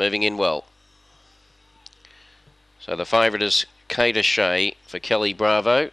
moving in well. So the favourite is Kate Shea for Kelly Bravo.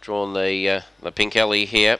Drawn the uh, the pink alley here.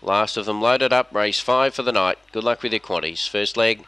Last of them loaded up, race five for the night. Good luck with your quantities. First leg,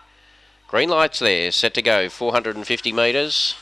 green lights there, set to go, 450 metres.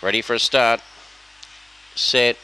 Ready for a start. Set.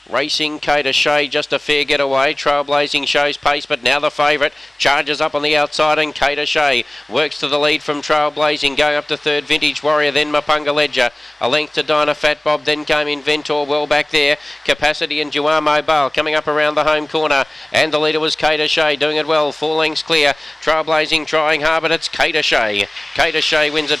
Racing Kate O'Shea, just a fair getaway. Trailblazing shows pace, but now the favourite charges up on the outside, and Kate O'Shea works to the lead from Trailblazing, going up to third. Vintage Warrior, then Mapunga Ledger. A length to Dinah Fat Bob, then came Inventor well back there. Capacity and Juamo Bale coming up around the home corner, and the leader was Kate O'Shea, doing it well. Four lengths clear. Trailblazing trying hard, but it's Kate O'Shea. Kate O'Shea wins it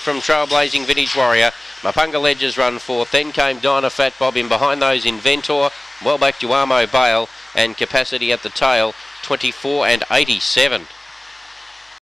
from Trailblazing Vintage Warrior. Mapunga Ledger's run fourth, then came Dinah Fat Bob in behind those Inventor. Well back to Amo Bale and capacity at the tail 24 and 87.